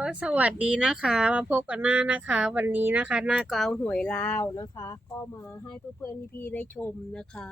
ก็สวัสดีนะคะ มาพบกันหน้านะคะ วันนี้นะคะ หน้าก็เอาหวยลาวนะคะ ก็มาให้เพื่อนๆพี่ๆได้ชมนะคะ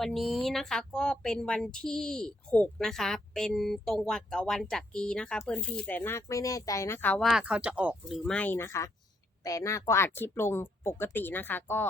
วันนี้นะคะก็เป็นวันที่หกนะคะ เป็นตรงวันกับวันจักรีนะคะ เพื่อนพี่แต่นาคไม่แน่ใจนะคะ ว่าเขาจะออกหรือไม่นะคะ แต่นาคก็อัดคลิปลงปกตินะคะ ก็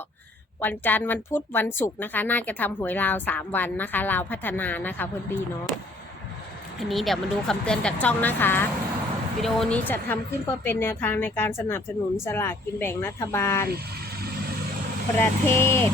วันจันทร์วันพุธวันศุกร์นะคะน่าจะทำหวยลาวสามวันนะคะลาวพัฒนานะคะ เพื่อนพี่เนาะอันนี้เดี๋ยวมาดูคำเตือนจากช่องนะคะ วิดีโอนี้จะทำขึ้นเพื่อเป็นแนวทางในการสนับสนุนสลากกินแบ่งรัฐบาล ประเทศ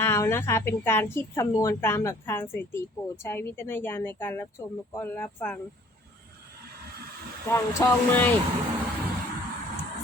ลาวนะคะ เป็นการคิดคำนวณตามหลักทางสถิติโปรดใช้วิจารณญาณในการรับชมแล้วก็รับฟังทางช่องไม่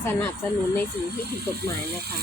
สนับสนุนในสิ่งที่ผิดกฎหมายนะคะ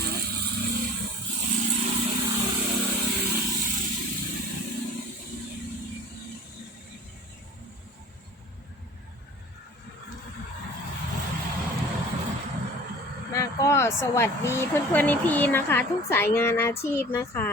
มาก็ สวัสดีเพื่อนๆในพีนะคะ ทุกสายงานอาชีพนะคะ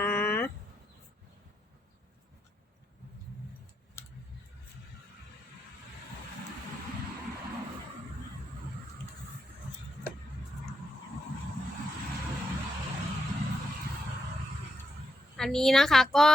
อันนี้นะคะก็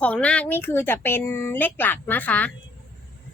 ของนาคนี่คือจะเป็นเลขหลักนะคะ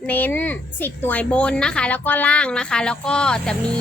เน้นสิบหน่วยบนนะคะ แล้วก็ล่างนะคะ แล้วก็จะมี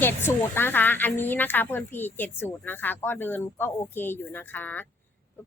เจ็ดสูตรนะคะ อันนี้นะคะ เพื่อนพี่เจ็ดสูตรนะคะ ก็เดินก็โอเคอยู่นะคะ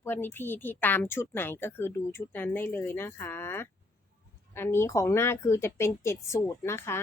เพื่อนพี่ที่ตามชุดไหนก็คือดูชุดนั้นได้เลยนะคะ อันนี้ของหน้าคือจะเป็นเจ็ดสูตรนะคะ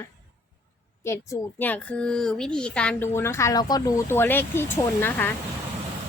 เจ็ดสูตรเนี่ยคือวิธีการดูนะคะ เราก็ดูตัวเลขที่ชนนะคะ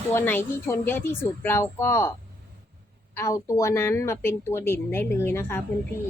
ตัวไหนที่ชนเยอะที่สุดเราก็เอาตัวนั้นมาเป็นตัวเด่นได้เลยนะคะเพื่อนพี่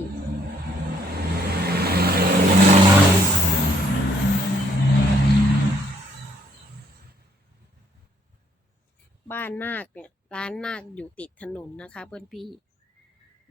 บ้านนาคเนี่ย ร้านนาคอยู่ติดถนนนะคะ เพื่อนพี่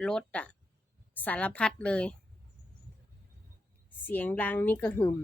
รถอะสารพัดเลย เสียงดังนี่ก็หึม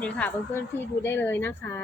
นี่ค่ะเพื่อนๆพี่ดูได้เลยนะคะ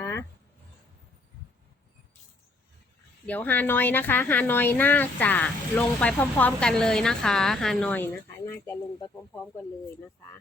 เดี๋ยวฮานอยนะคะฮานอยน่าจะลงไปพร้อม ๆ กันเลยนะคะฮานอยนะคะ น่าจะลงไปพร้อม ๆ กันเลยนะคะ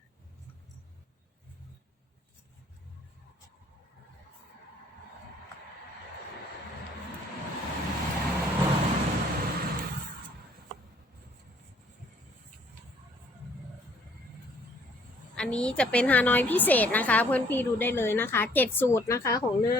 อันนี้จะเป็นฮานอยพิเศษนะคะ เพื่อนพี่ดูได้เลยนะคะเจ็ดสูตรนะคะของหน้า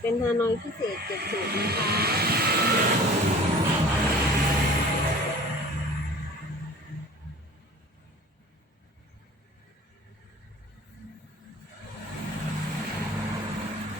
เป็นฮานอยพิเศษเจ็ดสูตรนะคะ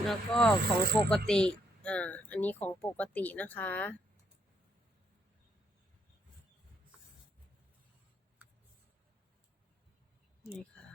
แล้วก็ของปกติ อ่า อันนี้ของปกตินะคะนี่ค่ะ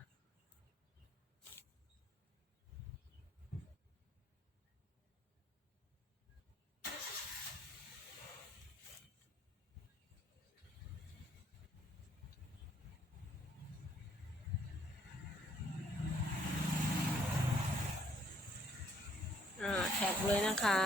เลยนะคะ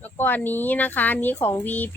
แล้วก็อันนี้นะคะอันนี้ของ VP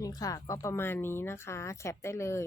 นี่ค่ะ ก็ประมาณนี้นะคะ แคปได้เลย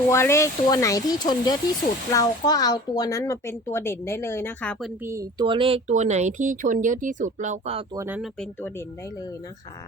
ตัวเลขตัวไหนที่ชนเยอะที่สุดเราก็เอาตัวนั้นมาเป็นตัวเด่นได้เลยนะคะ เพื่อนพี่ตัวเลขตัวไหนที่ชนเยอะที่สุดเราก็เอาตัวนั้นมาเป็นตัวเด่นได้เลยนะคะ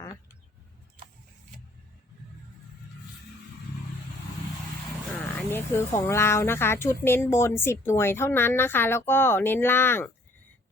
อ่าอันนี้คือของเรานะคะ ชุดเน้นบนสิบหน่วยเท่านั้นนะคะ แล้วก็เน้นล่าง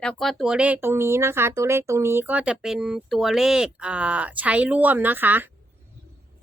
แล้วก็ตัวเลขตรงนี้นะคะ ตัวเลขตรงนี้ก็จะเป็นตัวเลขอ่าใช้ร่วมนะคะ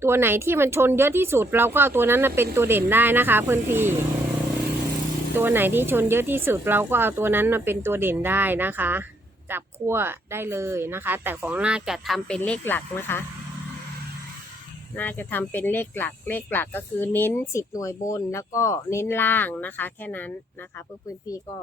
ตัวไหนที่มันชนเยอะที่สุด เราก็เอาตัวนั้นมาเป็นตัวเด่นได้นะคะ เพื่อนพี่ ตัวไหนที่ชนเยอะที่สุด เราก็เอาตัวนั้นมาเป็นตัวเด่นได้นะคะ จับขั้วได้เลยนะคะ แต่ของนาจะทำเป็นเลขหลักนะคะนาจะทำเป็นเลขหลัก เลขหลักก็คือเน้นสิบหน่วยบนแล้วก็เน้นล่างนะคะ แค่นั้นนะคะ เพื่อพื้นพี่ก็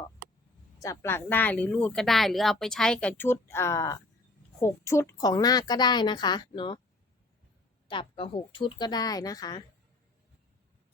จับหลักได้หรือรูดก็ได้ หรือเอาไปใช้กับชุดเอ่อหกชุดของนาก็ได้นะคะ เนาะ จับกับหกชุดก็ได้นะคะ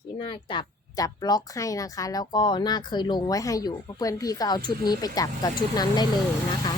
ที่นาจับจับล็อกให้นะคะ แล้วก็นาเคยลงไว้ให้อยู่เพื่อนพี่ก็เอาชุดนี้ไปจับกับชุดนั้นได้เลยนะคะ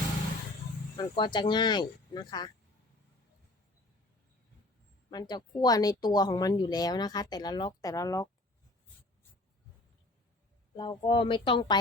มันก็จะง่ายนะคะ มันจะคั่วในตัวของมันอยู่แล้วนะคะ แต่ละล็อกแต่ละล็อก เราก็ไม่ต้องไป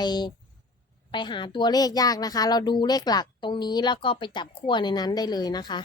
ไปหาตัวเลขยากนะคะ เราดูเลขหลักตรงนี้แล้วก็ไปจับขั้วในนั้นได้เลยนะคะ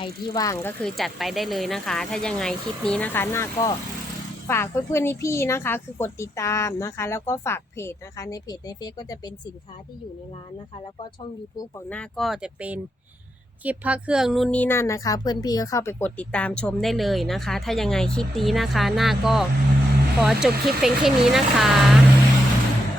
รที่ว่างก็คือจัดไปได้เลยนะคะ ถ้ายังไงคลิปนี้นะคะหน้าก็ฝากเพื่อนๆพี่ๆนะคะ คือกดติดตามนะคะ แล้วก็ฝากเพจนะคะ ในเพจในเฟซก็จะเป็นสินค้าที่อยู่ในร้านนะคะ แล้วก็ช่อง YouTube ของหน้าก็จะเป็นคลิปพระเครื่องนู่นนี่นั่นนะคะ เพื่อนพี่ก็เข้าไปกดติดตามชมได้เลยนะคะ ถ้ายังไงคลิปนี้นะคะ หน้าก็ขอจบคลิปเป็นแค่นี้นะคะ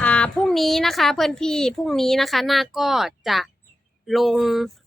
อ่าพรุ่งนี้นะคะ เพื่อนพี่พรุ่งนี้นะคะ หน้าก็จะลง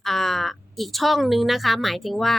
อ่า อีกช่องนึงนะคะ หมายถึงว่า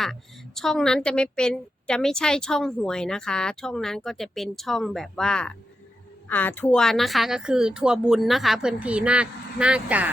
ช่องนั้นจะไม่เป็นจะไม่ใช่ช่องหวยนะคะ ช่องนั้นก็จะเป็นช่องแบบว่าอ่าทัวร์นะคะก็คือทัวร์บุญนะคะ เพื่อนพี่นาคนาคจะ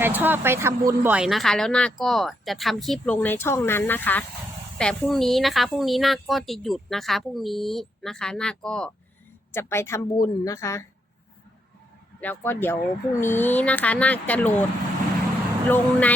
จะชอบไปทำบุญบ่อยนะคะ แล้วนาคก็จะทำคลิปลงในช่องนั้นนะคะ แต่พรุ่งนี้นะคะพรุ่งนี้นาคก็จะหยุดนะคะพรุ่งนี้นะคะนาคก็จะไปทำบุญนะคะ แล้วก็เดี๋ยวพรุ่งนี้นะคะนาคจะโหลดลงใน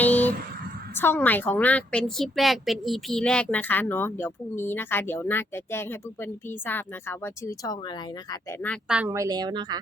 ช่องใหม่ของนาคเป็นคลิปแรกเป็น EP แรกนะคะเนาะเดี๋ยวพรุ่งนี้นะคะ เดี๋ยวนาคจะแจ้งให้เพื่อนๆพี่ทราบนะคะ ว่าชื่อช่องอะไรนะคะ แต่นาคตั้งไว้แล้วนะคะ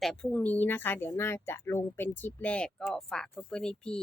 แต่พรุ่งนี้นะคะ เดี๋ยวนาคจะลงเป็นคลิปแรกก็ฝากเพื่อนๆพี่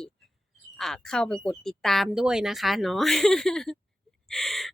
อ่าเข้าไปกดติดตามด้วยนะคะเนาะ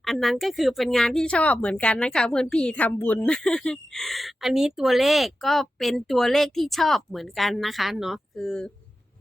อันนั้นก็คือเป็นงานที่ชอบเหมือนกันนะคะ เพื่อนพี่ทำบุญ อันนี้ตัวเลขก็เป็นตัวเลขที่ชอบเหมือนกันนะคะ เนาะคือ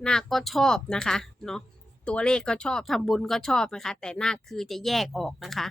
นาคก็ชอบนะคะ เนาะ ตัวเลขก็ชอบทำบุญก็ชอบนะคะ แต่นาคคือจะแยกออกนะคะ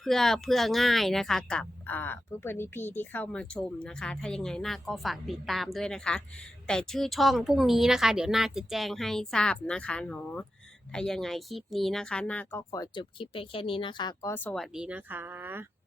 เพื่อเพื่อง่ายนะคะ กับอ่าเพื่อนพี่ที่เข้ามาชมนะคะ ถ้ายังไงนาคก็ฝากติดตามด้วยนะคะ แต่ชื่อช่องพรุ่งนี้นะคะ เดี๋ยวนาคจะแจ้งให้ทราบนะคะเนาะถ้ายังไงคลิปนี้นะคะนาคก็ขอจบคลิปไปแค่นี้นะคะ ก็สวัสดีนะคะ